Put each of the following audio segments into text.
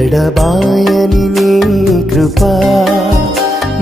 ఎడబాయని నీ కృప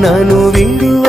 నను విడువ